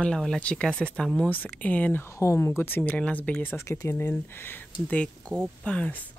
Hola, hola chicas, estamos en Home Goods y miren las bellezas que tienen de copas.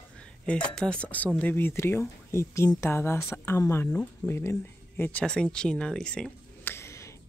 Estas son de vidrio y pintadas a mano, miren, hechas en China, dice.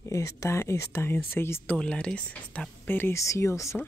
Esta está en 6 dólares, está preciosa.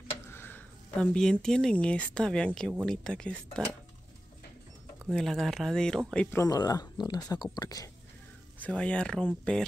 También tienen esta, vean qué bonita que está con el agarradero. Ay, pero no la, no la saco porque se vaya a romper.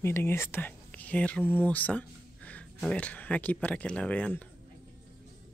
Miren esta, qué hermosa. A ver, aquí para que la vean.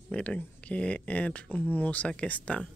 Miren qué hermosa que está.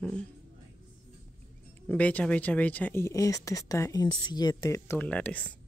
Mm. Bella, bella, bella. Y este está en 7 dólares.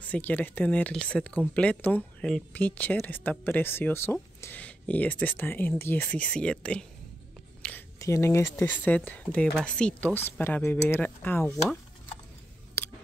Si quieres tener el set completo, el pitcher está precioso. Y este está en 17. Tienen este set de vasitos para beber agua.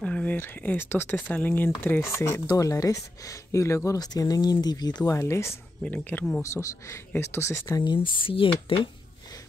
A ver, estos te salen en 13 dólares y luego los tienen individuales. Miren qué hermosos. Estos están en 7.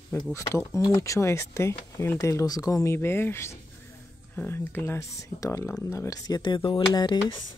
Me gustó mucho este, el de los gummy bears. Ah, glass y toda la onda. A ver, 7 dólares.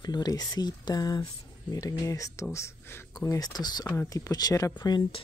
Florecitas. Miren estos. Con estos uh, tipo cheddar print.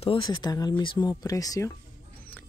Todos están al mismo precio.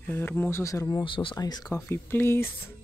Hermosos, hermosos. Ice coffee, please.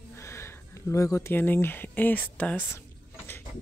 Luego tienen estas.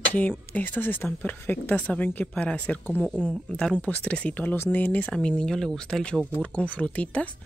Que estas están perfectas. Saben que para hacer como un, dar un postrecito a los nenes. A mi niño le gusta el yogur con frutitas.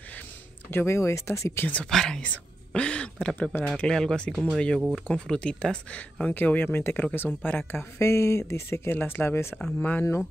Yo veo estas y pienso para eso para prepararle algo así como de yogur con frutitas, aunque obviamente creo que son para café. Dice que las laves a mano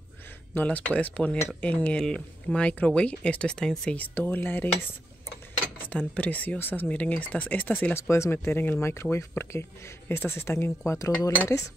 no las puedes poner en el microwave. Esto está en 6 dólares. Están preciosas. Miren estas. Estas sí las puedes meter en el microwave porque estas están en 4 dólares.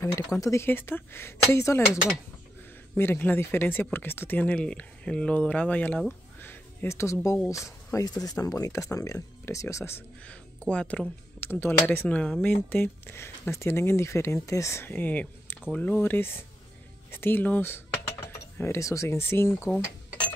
A ver, ¿cuánto dije esta? 6 dólares. Wow. Miren la diferencia porque esto tiene el, lo dorado ahí al lado. Estos bowls. Ay, estas están bonitas también. Preciosas. 4 dólares nuevamente. Las tienen en diferentes eh, colores estilos. A ver, esos en 5.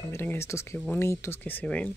Miren estos qué bonitos que se ven.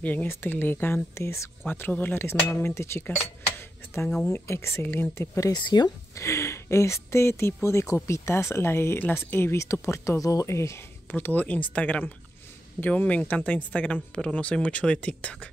Bien este elegantes. 4 dólares nuevamente, chicas. Están a un excelente precio. Este tipo de copitas las he visto por todo, eh, por todo Instagram. Yo me encanta Instagram, pero no soy mucho de TikTok.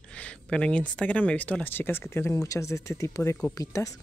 Pero en Instagram he visto a las chicas que tienen muchas de este tipo de copitas.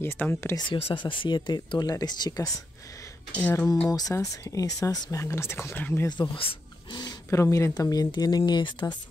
Y están preciosas a 7 dólares, chicas hermosas esas me dan ganas de comprarme dos pero miren también tienen estas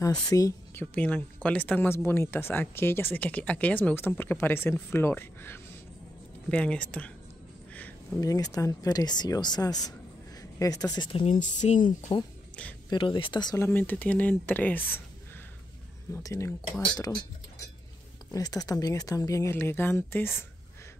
así qué opinan cuáles están más bonitas aquellas es que aquellas me gustan porque parecen flor. Vean esta. También están preciosas. Estas están en 5 pero de estas solamente tienen 3 no tienen 4 estas también están bien elegantes.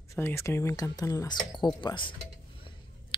Saben es que a mí me encantan las copas.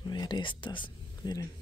A ver estas, miren.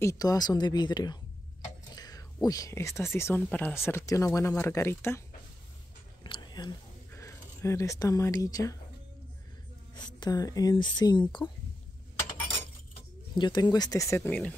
Y todas son de vidrio. Uy, estas sí son para hacerte una buena margarita. A ver esta amarilla. Está en 5. Yo tengo este set, miren.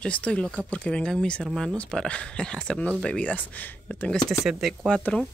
Yo estoy loca porque vengan mis hermanos para hacernos bebidas. Yo tengo este set de 4.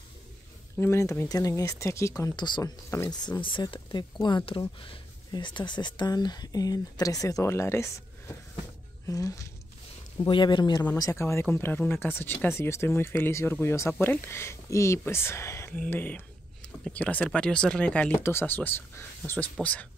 Miren, también tienen este aquí. ¿Cuántos son? También es un set de 4. Estas están en 13 dólares. Mm. Voy a ver, mi hermano se acaba de comprar una casa, chicas, y yo estoy muy feliz y orgullosa por él. Y pues le, quiero hacer varios regalitos a su, a su esposa.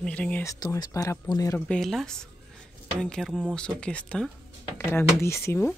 Miren esto, es para poner velas. Ven qué hermoso que está. Grandísimo.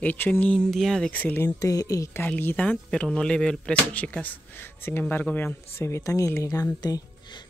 Hecho en India de excelente eh, calidad, pero no le veo el precio, chicas. Sin embargo, vean, se ve tan elegante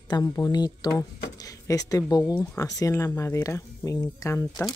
tan bonito este bowl así en la madera me encanta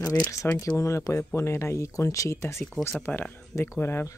a ver saben que uno le puede poner ahí conchitas y cosas para decorar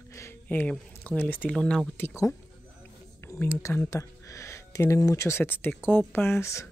eh, con el estilo náutico me encanta tienen muchos sets de copas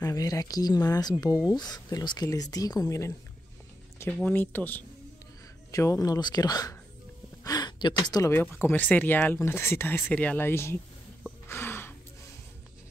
a ver aquí más bowls de los que les digo miren qué bonitos yo no los quiero yo todo esto lo veo para comer cereal una tacita de cereal ahí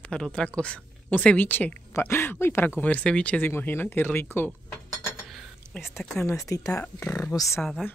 para otra cosa. Un ceviche. uy, para comer ceviche, ¿se imaginan? Qué rico. Esta canastita rosada.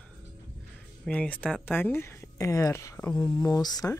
Miren, está tan hermosa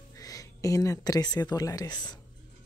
en 13 dólares.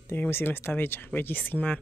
Déjenme decir, está bella, bellísima.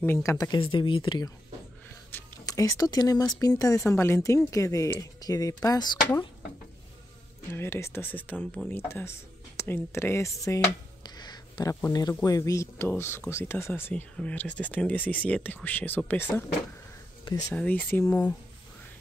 Me encanta que es de vidrio. Esto tiene más pinta de San Valentín que de, que de Pascua. A ver, estas están bonitas. En 13. Para poner huevitos, cositas así. A ver, este está en 17. Uy, eso pesa. Pesadísimo.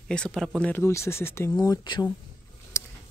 Eso para poner dulces está en 8.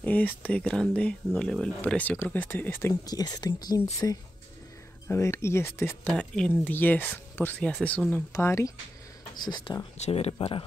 Este grande, no le veo el precio. Creo que este está en, este en 15. A ver, y este está en 10. Por si haces un party. Eso está chévere para,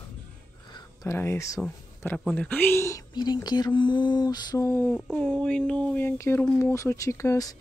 para eso. Para poner. ¡Ay! Miren qué hermoso. ¡Ay, no! Vean qué hermoso, chicas.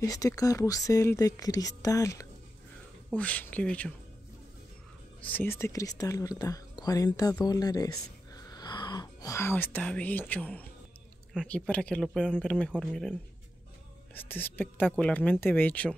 Este carrusel de cristal. Uy, qué bello. Sí, es de cristal, ¿verdad? 40 dólares. ¡Wow! Está bello. Aquí para que lo puedan ver mejor, miren. Está espectacularmente bello.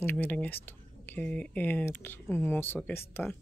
Miren esto. Qué hermoso que está.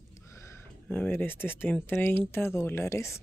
A ver, este está en 30 dólares.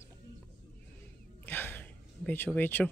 Bello, bello.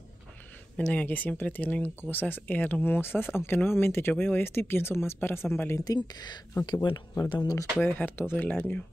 Miren, aquí siempre tienen cosas hermosas. Aunque nuevamente yo veo esto y pienso más para San Valentín. Aunque bueno, ¿verdad? Uno los puede dejar todo el año.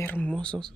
Hermosos.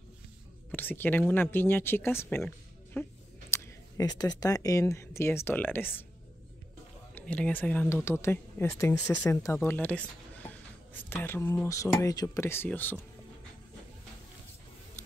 Por si quieren una piña, chicas, miren. Este está en 10 dólares. Miren ese grandotote. Este en 60 dólares. Está hermoso, bello, precioso.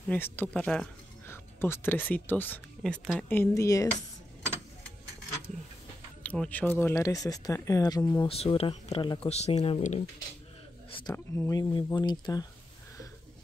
Esto para postrecitos está en 10. 8 dólares esta hermosura para la cocina. Miren. Está muy, muy bonita.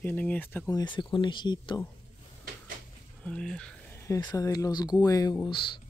Tienen esta con ese conejito. A ver esa de los huevos.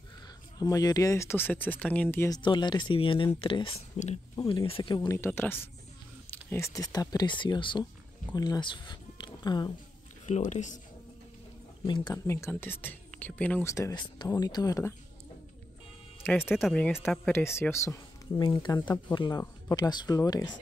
La mayoría de estos sets están en 10 dólares y vienen 3. Miren, oh, miren ese qué bonito atrás. Este está precioso con las ah, flores. Me encanta, me encanta este. ¿Qué opinan ustedes? Está bonito, ¿verdad? Este también está precioso. Me encanta por, la, por las flores.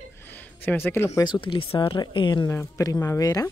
Se me hace que lo puedes utilizar en primavera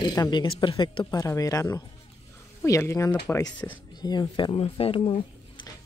y también es perfecto para verano. Uy, alguien anda por ahí enfermo, enfermo.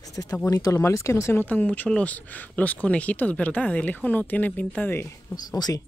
Este está bonito. Lo malo es que no se notan mucho los, los conejitos, ¿verdad? De lejos no tiene pinta de... O sí.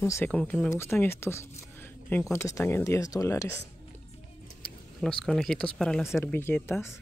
No sé, como que me gustan estos. En cuanto están en 10 dólares. Los conejitos para las servilletas.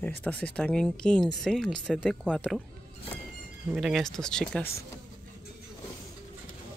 Estas están en 15. El set de 4. Miren estos, chicas.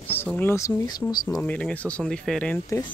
¿Son los mismos? No, miren, estos son diferentes.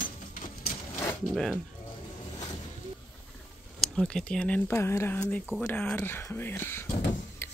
Vean lo que tienen para decorar. A ver,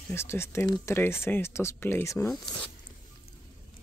esto está en 13, estos placemats.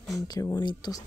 Miren qué bonitos.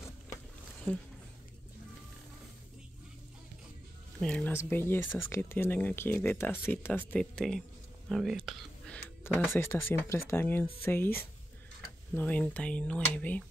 Miren las bellezas que tienen aquí de tacitas de té. A ver, todas estas siempre están en 6.99.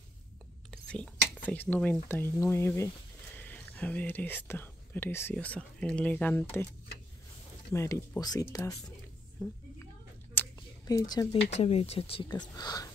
Sí, 6.99. A ver esta, preciosa, elegante maripositas. Bella, bella, bella, chicas.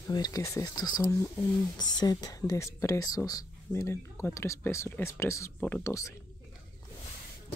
A ver qué es esto. Son un set de expresos. Miren, cuatro expresos, expresos por 12.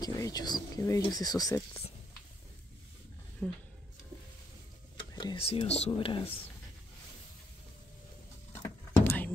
Qué bellos, qué bellos esos sets. Preciosuras.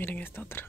Miren esta otra.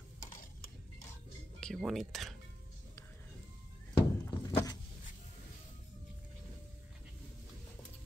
Qué bonita.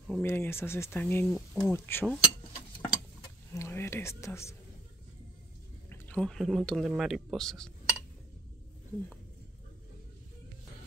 Oh, miren, estas están en 8. A ver estas. Oh, un montón de mariposas.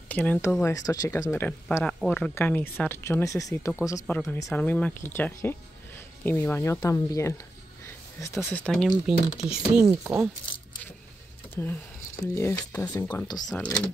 Tienen todo esto, chicas, miren, para organizar. Yo necesito cosas para organizar mi maquillaje y mi baño también. Estas están en 25. Y estas en cuánto salen.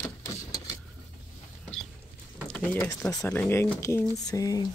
Y estas salen en 15.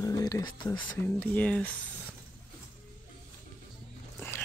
A ver, estas en 10.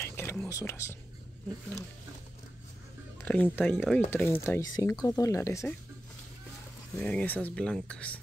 Ay, qué hermosuras. 30 y hoy 35 dólares, ¿eh? Vean esas blancas.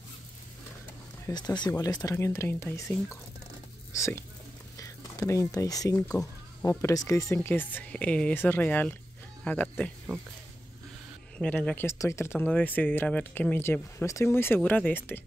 Estas igual estarán en 35. Sí. 35. Oh, pero es que dicen que es, eh, real. Hágate. Okay. Miren, yo aquí estoy tratando de decidir a ver qué me llevo. No estoy muy segura de este.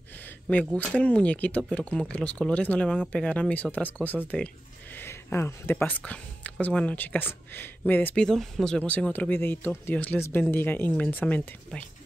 Me gusta el muñequito, pero como que los colores no le van a pegar a mis otras cosas de ah, de Pascua. Pues bueno, chicas, me despido. Nos vemos en otro videito. Dios les bendiga inmensamente. Bye.